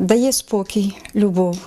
дає спокій, любов.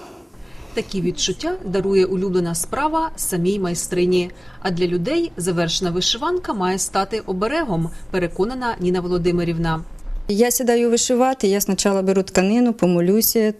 Такі відчуття дарує улюблена справа самій майстрині. А для людей завершена вишиванка має стати оберегом, переконана Ніна Володимирівна. Я сідаю вишивати, я спочатку беру тканину, помолюся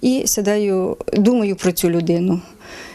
і сідаю, думаю про цю людину.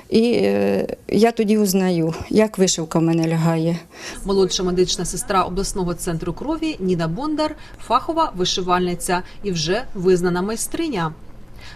І е, я тоді узнаю, як вишивка в мене лягає. Молодша медична сестра обласного центру крові Ніна Бондар фахова вишивальниця і вже визнана майстриня.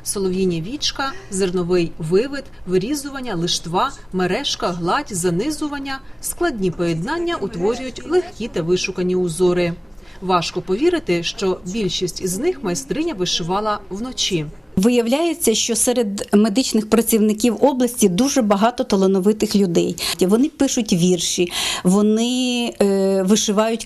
Солов'їні вічка, зерновий вивид, вирізування, лиштва, мережка, гладь, занизування, складні поєднання утворюють легкі та вишукані узори. Важко повірити, що більшість із них майстриня вишивала вночі. Виявляється, що серед медичних працівників області дуже багато талановитих людей. Вони пишуть вірші, вони е, вишивають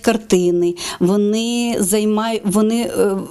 картини, вони, займають, вони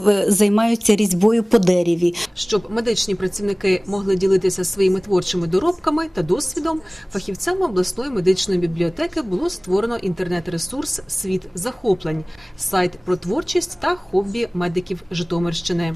е, займаються різьбою по дереві. Щоб медичні працівники могли ділитися своїми творчими доробками та досвідом, фахівцями обласної медичної бібліотеки було створено інтернет-ресурс Світ захоплень, сайт про творчість та хобі медиків Житомирщини.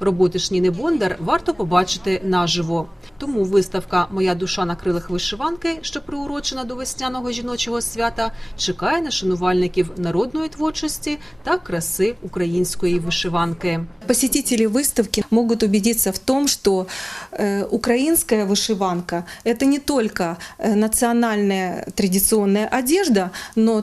Роботи ж Ніни Бондар варто побачити наживо. Тому виставка Моя душа на крилах вишиванки, що приурочена до весняного жіночого свята, чекає на шанувальників народної творчості та краси української вишиванки. Посетители выставки могут убедиться в том, что э, украинская вышиванка – это не только э, национальная традиционная одежда, но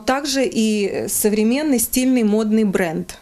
также и современный стильный модный бренд.